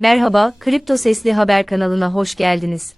Merhaba, Kripto Sesli Haber kanalına hoş geldiniz.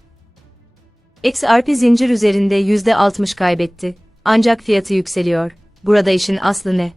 XRP zincir üzerinde %60 kaybetti. Ancak fiyatı yükseliyor. Burada işin aslı ne?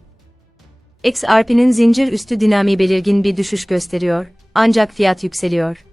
XRP'nin zincir üstü dinamiği belirgin bir düşüş gösteriyor. Ancak fiyat yükseliyor.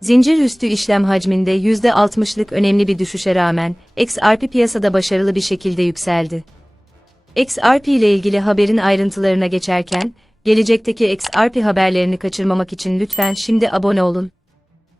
Zincir üstü işlem hacminde %60'lık önemli bir düşüşe rağmen, XRP piyasada başarılı bir şekilde yükseldi. XRP ile ilgili haberin ayrıntılarına geçerken, gelecekteki XRP haberlerini kaçırmamak için lütfen şimdi abone olun.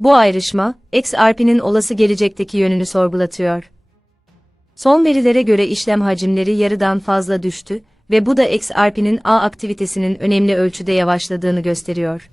Bu ayrışma, XRP'nin olası gelecekteki yönünü sorgulatıyor. Son verilere göre işlem hacimleri yarıdan fazla düştü ve bu da XRP'nin A aktivitesinin önemli ölçüde yavaşladığını gösteriyor.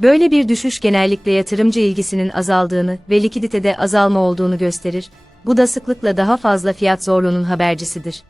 Böyle bir düşüş genellikle yatırımcı ilgisinin azaldığını ve likiditede azalma olduğunu gösterir. Bu da sıklıkla daha fazla fiyat zorluğunun habercisidir.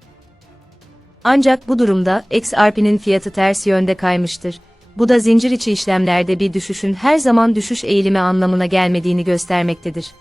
Ancak bu durumda XRP'nin fiyatı ters yönde kaymıştır. Bu da zincir içi işlemlerde bir düşüşün her zaman düşüş eğilimi anlamına gelmediğini göstermektedir.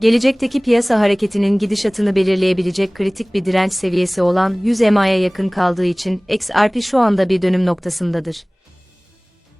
Gelecekteki piyasa hareketinin gidişatını belirleyebilecek kritik bir direnç seviyesi olan 100 EMA'ya yakın kaldığı için XRP şu anda bir dönüm noktasındadır.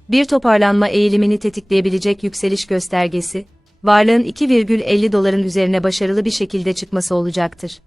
Bir toparlanma eğilimini tetikleyebilecek yükseliş göstergesi, varlığın 2,50 doların üzerine başarılı bir şekilde çıkması olacaktır.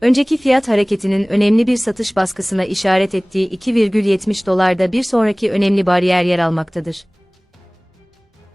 Önceki fiyat hareketinin önemli bir satış baskısına işaret ettiği 2,70 dolarda bir sonraki önemli bariyer yer almaktadır.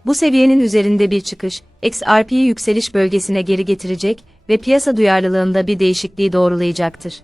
Bu seviyenin üzerinde bir çıkış, XRP'yi yükseliş bölgesine geri getirecek ve piyasa duyarlılığında bir değişikliği doğrulayacaktır.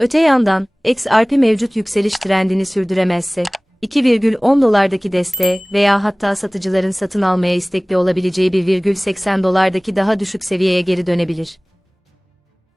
Öte yandan, XRP mevcut yükseliş trendini sürdüremezse, 2,10 dolardaki desteğe veya hatta satıcıların satın almaya istekli olabileceği 1,80 dolardaki daha düşük seviyeye geri dönebilir.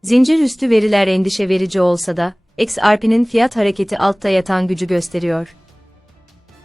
Zincir üstü veriler endişe verici olsa da, XRP'nin fiyat hareketi altta yatan gücü gösteriyor.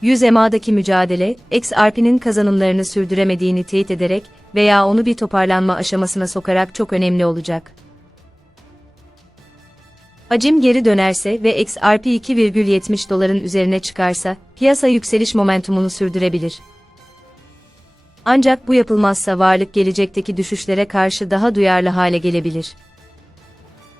100 EMA'daki mücadele, XRP'nin kazanımlarını sürdüremediğini teyit ederek veya onu bir toparlanma aşamasına sokarak çok önemli olacak. Hacim geri dönerse ve XRP 2,70 doların üzerine çıkarsa, piyasa yükseliş momentumunu sürdürebilir. Ancak bu yapılmazsa varlık gelecekteki düşüşlere karşı daha duyarlı hale gelebilir.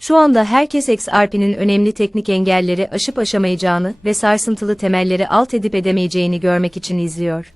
Şu anda herkes XRP'nin önemli teknik engelleri aşıp aşamayacağını ve sarsıntılı temelleri alt edip edemeyeceğini görmek için izliyor.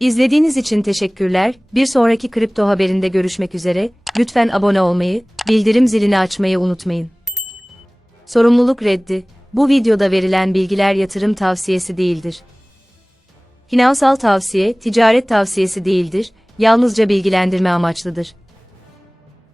İzlediğiniz için teşekkürler. Bir sonraki kripto haberinde görüşmek üzere. Lütfen abone olmayı, bildirim zilini açmayı unutmayın. Sorumluluk reddi. Bu videoda verilen bilgiler yatırım tavsiyesi değildir. Finansal tavsiye, ticaret tavsiyesi değildir, yalnızca bilgilendirme amaçlıdır.